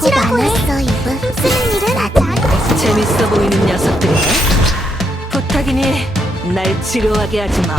수고 많았어, 이브. 쓰는 일은 아직 안 됐어. 재밌어 보이는 녀석들이네. 부탁이니 날 지루하게 하지 마.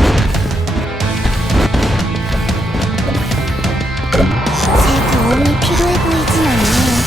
제 도움이 필요해 보이진 않네요.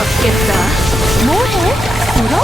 날 잡겠다. 뭐해? 울어?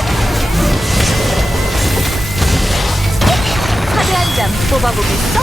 카드 한 장 뽑아보겠어?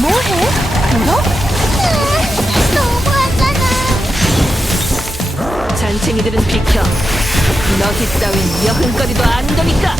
뭐해? 울어? 너무하잖아. 잔챙이들은 비켜. 너희 따윈 여흥거리도 안 되니까.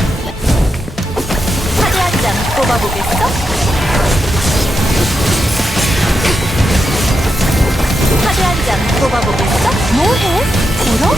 카드 한 장 뽑아보겠어? 카드 한 장 뽑아보겠어? 뭐해? 울어?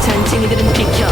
잔챙이들은 비켜.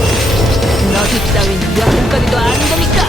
너희 따윈 여흥거리도 안 되니까.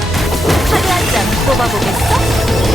카드 한 장 뽑아보겠어?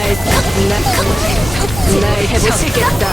날, 날, 날 해보시겠다.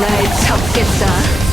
날 잡겠다.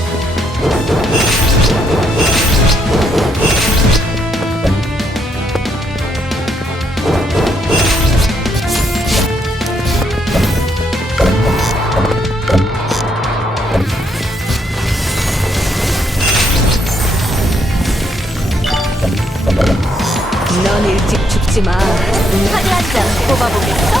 넌 일찍 죽지 마. 카드 한 장 뽑아보겠어?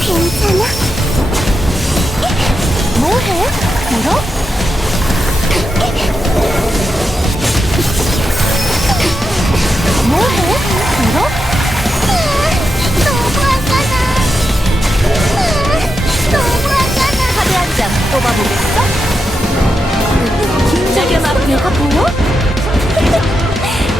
괜찮아? 뭐해? 울어?